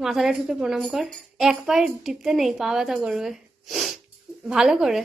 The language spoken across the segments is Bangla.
মাথাটা ঠুকে প্রণাম কর। এক পায়ে টিপতে নেই পা ব্যথা করবে। ভালো করে।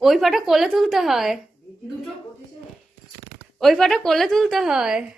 ওই পাটা কোলে তুলতে হয়। ওই পাটা কোলে তুলতে হয়।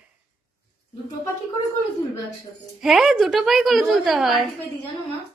দুটো পাখি করে করে তুলবে একসাথে? হ্যাঁ দুটো পায়ে কোলে তুলতে হয়। জানো মা?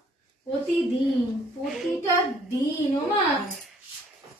প্রতিদিন প্রতিটা দিন ও মা।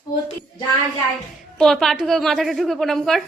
প্রতি যাই যাই প- পা ঠুকে মাথাটা ঠুকে প্রণাম কর।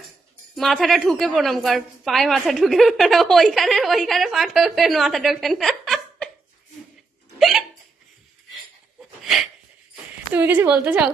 মাথাটা ঠুকে প্রণাম কর পায়ে মাথা ঠুকে প্রণাম। ওইখানে ওইখানে পা ঠোকেন মাথা ঠোকেন না। তুমি কিছু বলতে চাও?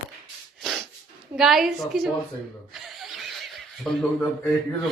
গাইস কিছু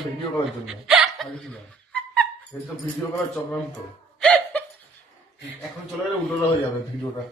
ভিডিও করার জন্য। ভিডিও করার চক্রান্ত। এখন চলে গেলে উল্টোটা হয়ে যাবে ভিডিওটা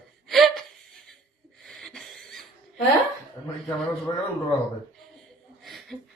হ্যাঁ? ক্যামেরা চলে গেলে উল্টোটা হবে।